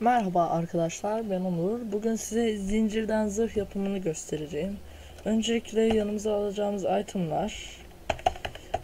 Merhaba arkadaşlar ben Onur. Bugün size zincirden zırh yapımını göstereceğim. Öncelikle yanımıza alacağımız itemlar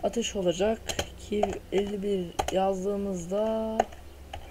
ateş olacak ki 51 yazdığımızda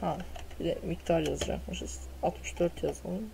ha bir de miktar yazacakmışız. 64 yazalım.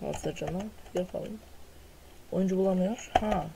Fazla cana yapalım. Oyuncu bulamıyor. Ha.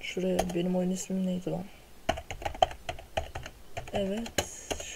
Şuraya benim oyun ismim neydi lan? Evet.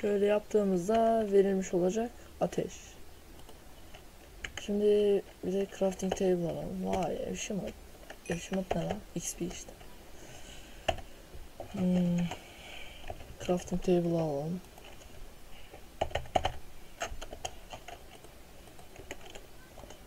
Şöyle yaptığımızda verilmiş olacak ateş. Şimdi bir de crafting table alalım. Vay evşimat. Evşimat ne lan? XP işte. Hmm. Crafting table alalım.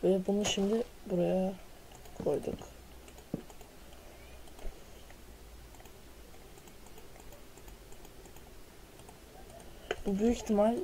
Ve bunu şimdi buraya koyduk. Bu büyük ihtimal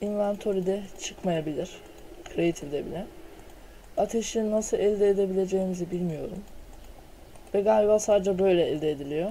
inventory'de çıkmayabilir. Creative'de bile. Ateşi nasıl elde edebileceğimizi bilmiyorum. Ve galiba sadece böyle elde ediliyor.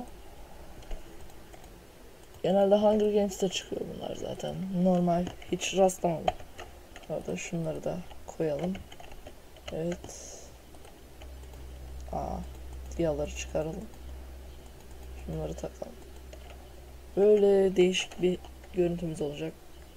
Genelde Hunger Games'te çıkıyor bunlar zaten. Normal hiç rastlamadım. Orada şunları da koyalım. Evet. Aa, diyaları çıkaralım. Şunları takalım. Böyle değişik bir görüntümüz olacak.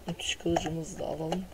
Müthiş kılıcımızı da alalım.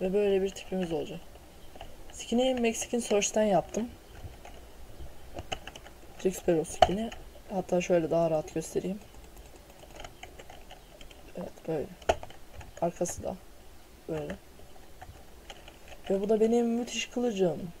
Ve böyle bir tipimiz olacak. Skin'i Mexican Source'ten yaptım. Jack Sparrow skin'i. Hatta şöyle daha rahat göstereyim. Evet böyle. Arkası da böyle. Ve bu da benim müthiş kılıcım.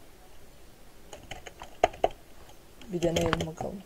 Bir deneyelim bakalım.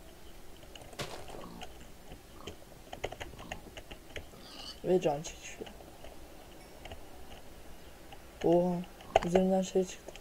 Ve can çekişiyor. Oha. Üzerinden şey çıktı.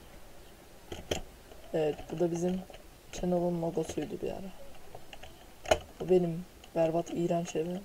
Evet bu da bizim channel'ın logosuydu bir ara. Bu benim berbat iğrenç evim.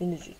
Minicik.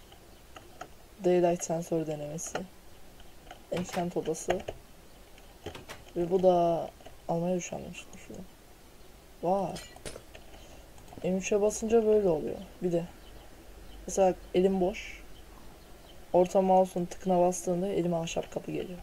Daylight sensör denemesi. Enchant odası. Ve bu da almaya üşenmiştim şunu. Vay. M3'e basınca böyle oluyor. Bir de mesela elim boş. Orta mouse'un tıkına bastığında elime ahşap kapı geliyor.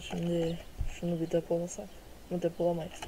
Şimdi şunu bir depolasak. Bunu depolamayız.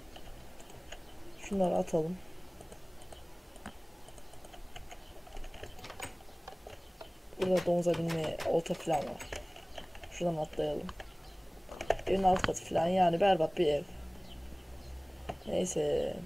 Şunları atalım. Burada domuza binmeye olta falan var. Şuradan atlayalım. Evin alt katı falan yani berbat bir ev. Neyse.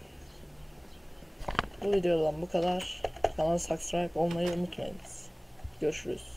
Bu videodan bu kadar. Kanala subscribe olmayı unutmayınız. Görüşürüz.